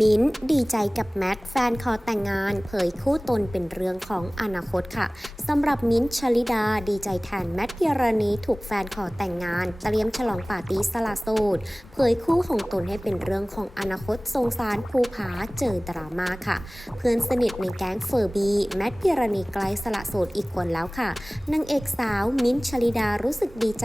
มิ้นดีใจกับแมทแฟนขอแต่งงาน เผยคู่ตนเป็นเรื่องของอนาคตค่ะสำหรับมิ้นชลิดาดีใจแทนแมทพิรณีถูกแฟนขอแต่งงาน เตรียมฉลองปาร์ตี้สละโสดเผยคู่ของตนให้เป็นเรื่องของอนาคตสงสารภูผาเจอดราม่าค่ะ เพื่อนสนิทในแก๊งเฟอร์บีแมทพิรณีใกล้สละโสดอีกคนแล้วค่ะนางเอกสาวมิ้นชลิดารู้สึกดีใจ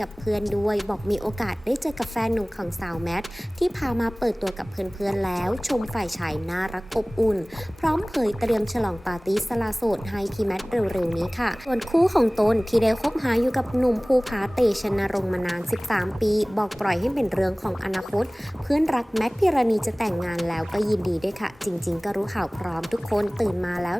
กับเพื่อนด้วย บอกมีโอกาสได้เจอกับแฟนหนุ่มของสาวแมทที่พามาเปิดตัวกับเพื่อนๆแล้วชมฝ่ายชายน่ารักอบอุ่น พร้อมเผยเตรียมฉลองปาร์ตี้สละโสดให้พี่แมทเร็วๆนี้ค่ะ ส่วนคู่ของตนที่ได้คบหาอยู่กับหนุ่มภูผาเตชนรงมานาน 13 ปี บอกปล่อยให้เป็นเรื่องของอนาคต เพื่อนรักแมทพิรณีจะแต่งงานแล้วก็ยินดีด้วยค่ะ จริง ๆ ก็รู้ข่าวพร้อมทุกคนตื่นมาแล้ว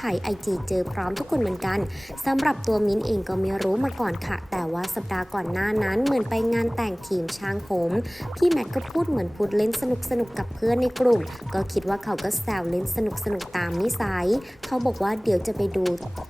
ถ่ายไอจีเจอพร้อมทุกคนเหมือนกันสำหรับตัวมิ้นเองก็ไม่รู้มาก่อนค่ะ แต่ว่าสัปดาห์ก่อนหน้านั้นเหมือนไปงานแต่งทีมช่างผม พี่แมทก็พูดเหมือนพูดเล่นสนุกสนุกๆกับเพื่อนในกลุ่มก็คิดว่าเขาก็แซวเล่นสนุกสนุกๆตามนิสัย เขาบอกว่าเดี๋ยวจะไปดู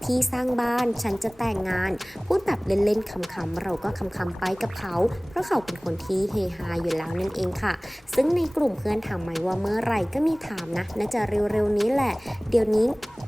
ที่สร้างบ้าน ฉันจะแต่งงาน พูดแบบเล่นๆขำๆเราก็ขำๆไปกับเขา เพราะเขาเป็นคนที่เฮฮาอยู่แล้วนั่นเองค่ะ ซึ่งในกลุ่มเพื่อนถามไหมว่าเมื่อไหร่ก็มีถามนะน่าจะเร็วๆนี้แหละ เดี๋ยวนี้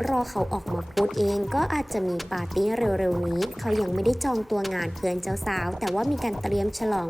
รอเขาออกมาพูดเอง ก็อาจจะมีปาร์ตี้เร็วๆนี้ เขายังไม่ได้จองตัวงานเพื่อนเจ้าสาว แต่ว่ามีการเตรียมฉลอง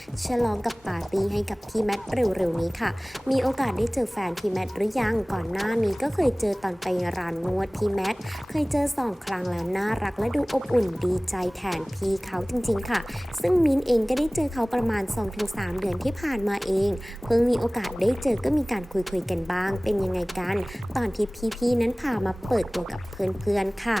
ฉลองกับปาร์ตี้ให้กับพี่แมทเร็วๆนี้ค่ะ มีโอกาสได้เจอฟนพี่แมทหรือยังก่อนหน้านี้ก็เคยเจอตอนไปร้านนวดพี่แมทเคยเจอสองครั้งแล้วน่ารักและดูอบอุ่นดีใจแทนพี่เขาจริงๆค่ะ ซึ่งมิ้นเองก็ได้เจอเขาประมาณ 2-3 เดือนที่ผ่านมาเอง เพิ่งมีโอกาสได้เจอก็มีการคุยๆกันบ้าง เป็นยังไงกัน ตอนที่พี่ๆนั้นพามาเปิดตัวกับเพื่อนๆค่ะ